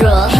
热。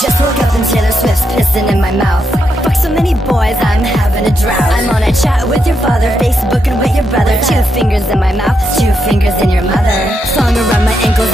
Than Taylor Swift's pissing in my mouth. Fuck so many boys, I'm having a drought. I'm on a chat with your father, Facebooking with your brother. Two fingers in my mouth, two fingers in your mother. Song around my ankles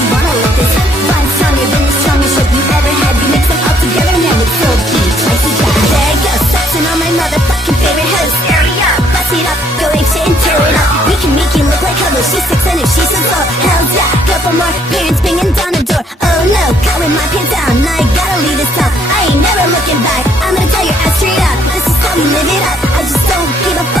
26 and if she's a four Hell yeah, go for more Parents banging down the door. Oh no, caught with my pants down. Now I gotta leave this town. I ain't never looking back. I'm gonna tell your ass straight up. This is how we live it up. I just don't give a fuck.